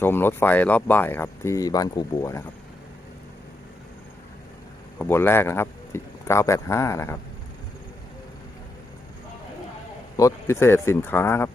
ชมรถไฟรอบบ่ายครับ ที่บ้านคูบัวนะครับ ขบวนแรกนะครับ 985 นะครับ รถพิเศษสินค้าครับ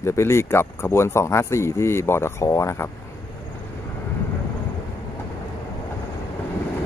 เดี๋ยวไปรีกกับขบวน 254 ที่บอดคอนะครับ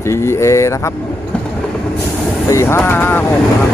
GEA นะครับ 4556นะครับ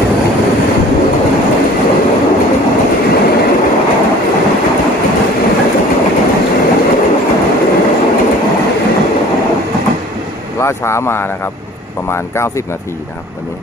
ล่าช้ามานะครับ ประมาณ 90 นาทีนะครับ วันนี้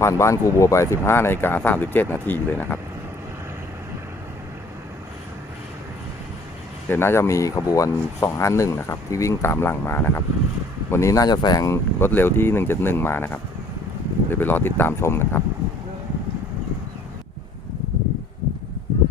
ผ่านบ้านครูบัวไป 15นาฬิกา37 นาทีเลยนะครับ เดี๋ยวน่าจะมีขบวน 251 นะครับ ที่วิ่งตามหลังมานะครับ วันนี้น่าจะแซงรถเร็วที่ 171 มานะครับ เดี๋ยวไปรอติดตามชมกันครับ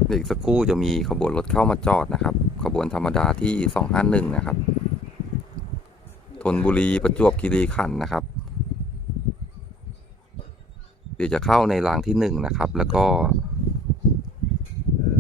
เดี๋ยวอีกสักครู่จะมีขบวนรถเข้ามาจอดนะครับ ขบวนธรรมดาที่ 251 นะครับธนบุรีประจวบคีรีขันธ์นะครับ เดี๋ยวจะเข้าในรางที่หนึ่งนะครับ แล้วก็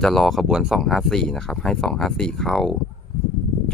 จะรอขบวน 254 นะครับ ให้ 254 เข้า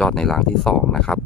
จอดในรางที่ 2 นะครับ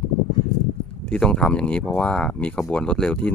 ที่ต้องทำอย่างนี้เพราะว่ามีขบวนรถเร็วที่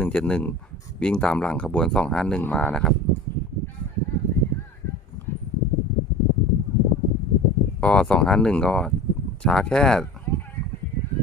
171 วิ่งตามหลังขบวน 251 มานะครับ ก็ 251 ก็ช้าแค่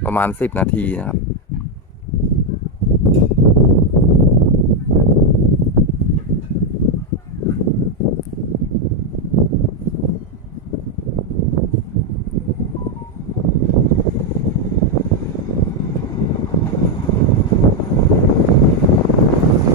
ประมาณ 10 นาทีนะครับ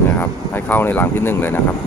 นะครับ ให้ เข้าในรางที่หนึ่งเลยนะครับ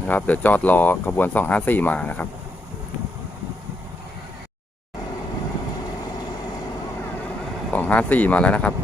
นะครับเดี๋ยวจอดรอขบวน 254 มานะครับ สองห้าสี่มาแล้วนะครับ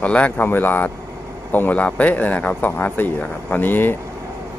ตอนแรกทำเวลาตรงเวลาเป๊ะเลยนะครับสองห้าสี่นะครับ ตอนนี้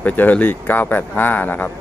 ไปเจอลีกเก้าแปดห้านะครับ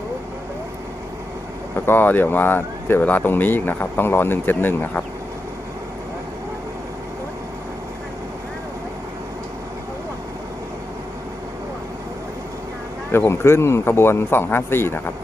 แล้วก็เดี๋ยวมาเสียเวลาตรงนี้อีกนะครับ ต้องรอหนึ่งเจ็ดหนึ่งนะครับเดี๋ยวผมขึ้นขบวนสองห้าสี่นะครับ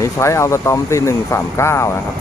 นี้ใช้เอาสตอมตีหนึ่งสามเก้านะครับ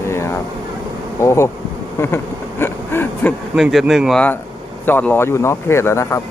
นี่ครับ โอ้หนึ่งเจ็ดหนึ่งมาจอดรออยู่นอกเขตแล้วนะครับ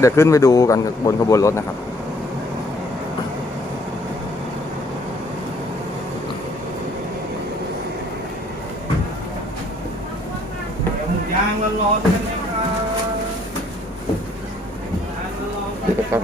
เดี๋ยวขึ้นไปดูกันบนขบวนรถนะครับ เดี๋ยวหมูย่างร้อนๆกันนะครับย่างร้อนๆกันนะครับ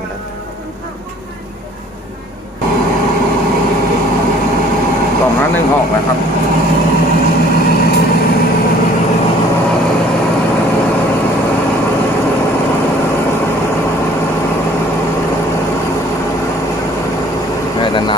สองห้าหนึ่งออกนะครับ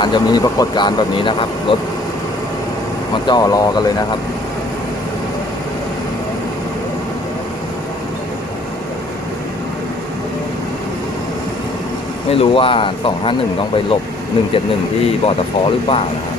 านจะมีปรากฏการณ์แบบนี้นะครับ รถมาจ่อรอกันเลยนะครับไม่รู้ว่า 251 ต้องไปหลบ 171 ที่บอตคอหรือเปล่านะครับ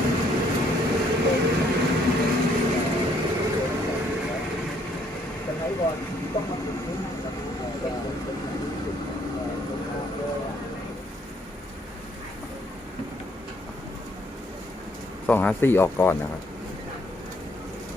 254ออกก่อนนะครับ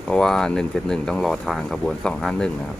เพราะว่าหนึ่งเจ็ดหนึ่งต้องรอทางขบวนสองห้าหนึ่งนะครับ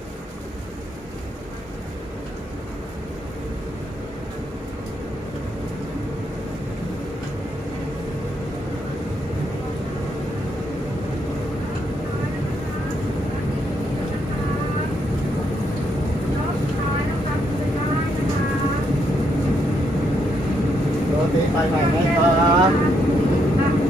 โรตีไปใหม่ไหมครับ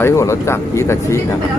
ช้หัวรถจักรอีตาชินะครับ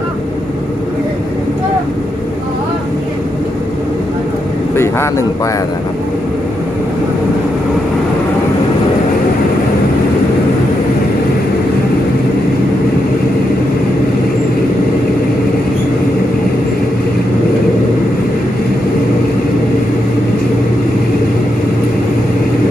สี่ห้าหนึ่งแปดนะครับ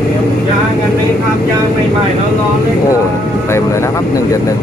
เดี๋ยวหมูย่างกันไหมครับย่างใหม่ๆแล้วร้อนๆเลยค โอ้ รับ เต็มเลยนะ ครับหนึ่งเจ็ดหนึ่ง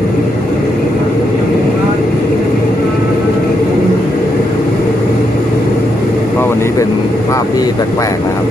ก็วันนี้เป็นภาพที่แปลกๆนะครับ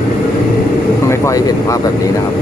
ไม่ค่อยเห็นภาพแบบนี้นะครับ